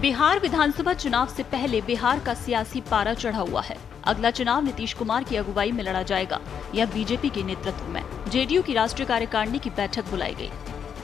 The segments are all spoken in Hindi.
बिहार विधानसभा चुनाव से पहले बिहार का सियासी पारा चढ़ा हुआ है। अगला चुनाव नीतीश कुमार की अगुवाई में लड़ा जाएगा। यह बीजेपी के नेतृत्व में। जेडीयू की राष्ट्रीय कार्यकारिणी की बैठक बुलाई गई।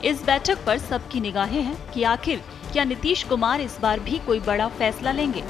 इस बैठक पर सबकी निगाहें हैं कि आखिर क्या नीतीश कुमार इस बार भी कोई बड़ा फैसला लेंगे?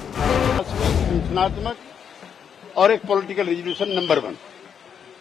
और एक political resolution number one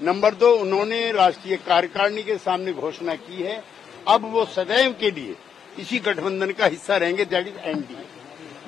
number दो, उन्होंने राष्ट्रीय कार्यकारिणी के सामने घोषणा की है। अब वो सदैव के लिए इसी गठबंधन का हिस्सा रहेंगे दैट इज़ एनडीए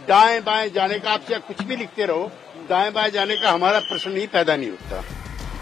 दाएँ बाएँ जाने का आप चाहे कुछ भी लिखते रहो, दाएँ बाएँ जाने का हमारा प्रश्न ही पैदा नहीं होता।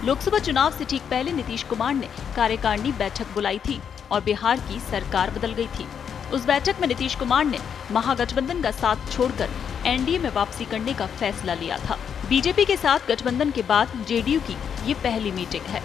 लोकसभा चुनाव से ठीक पहले नीतीश कुमार ने कार्यकारिणी बैठक बुलाई थी और बिहार की सरकार बदल गई थी। उस बैठक में नीतीश कुमार ने महागठबंधन का साथ छोड़कर एनडीए में वापसी करने का फैसला लिया था। बीजेपी के साथ गठबंधन के बाद जेडीयू की ये पहली मीटिंग है।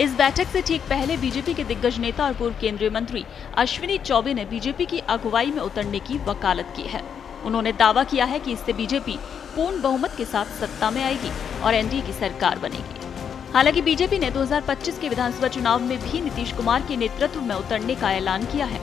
इस बैठक से ठीक पहले बीजेपी के दिग्गज नेता और पूर्व केंद्रीय मंत्री अश्विनी चौबे ने बीजेपी की अगुवाई में उतरने की वकालत की है। उन्होंने दावा किया है कि इससे बीजेपी पूर्ण बहुमत के साथ सत्ता में आएगी और एनडीए की सरकार बनेगी। हालाँकि बीजेपी ने 2025 के विधानसभा चुनाव में भी नीतीश कुमार के नेतृत्व में उतरने का ऐलान किया है।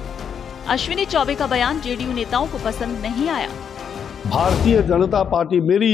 अश्विनी चौबे का बयान जेडीयू नेताओं को पसंद नहीं आया। भारतीय जनता पार्टी मेरी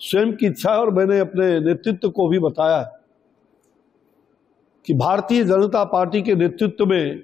स्वयं की इच्छा और मैंने अपने नेतृत्व को भी बताया है। कि भारतीय जनता पार्टी के नेतृत्व में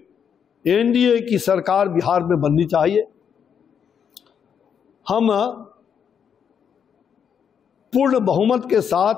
एनडीए की सरकार बिहार में बननी चाहिए। हम पूर्ण बहुमत के साथ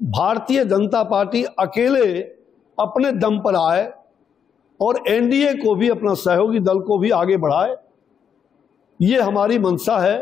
भारतीय जनता पार्टी अकेले अपने दम पर आए और एनडीए को भी, अपना सहयोगी दल को भी आगे बढ़ाए, ये हमारी मंशा है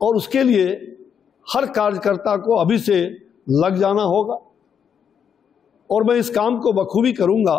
और उसके लिए हर कार्यकर्ता को अभी से लग जाना होगा। और मैं इस काम को बखूबी करूँगा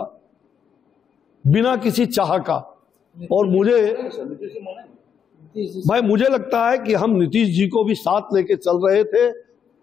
बिना किसी चाह का। और मुझे भाई मुझे लगता है कि हम नीतीश जी को भी साथ लेके चल रहे थे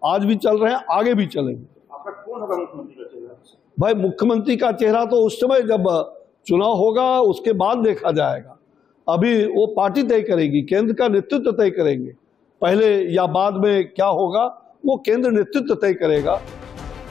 आज भी चल रहे हैं आगे भी चलेंगे। भाई मुख्यमंत्री का चेहरा तो उस समय जब चुनाव होगा उसके बाद देखा जाएगा। अभी वो पार्टी तय करेगी केंद्र का नेतृत्व तय करेंगे। पहले या बाद में क्या होगा वो केंद्र नेतृत्व तय करेगा।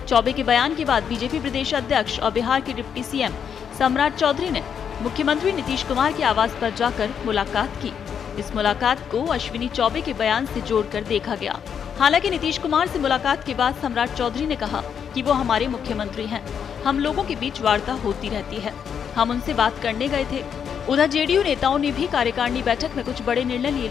चौबे के बयान के बाद बीजेपी प्रदेश अध्यक्ष और बिहार के डिप्टी सीएम सम्राट चौधरी ने मुख्यमंत्री नीतीश कुमार के आवास पर जाकर मुलाकात की। इस मुलाकात को अश्विनी चौबे के बयान से जोड़कर देखा गया। हालाँकि नीतीश कुमार से मुलाकात के बाद सम्राट चौधरी ने कहा कि वो हमारे मुख्यमंत्री हैं। हम लोगों के बीच वार्ता होती रहती है। हम उनसे बात करने गए थे। उधर जेडीयू नेताओं ने भी कार्यकारिणी बैठक में कुछ बड़े निर्णय लिए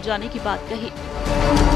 जाने की बात कही।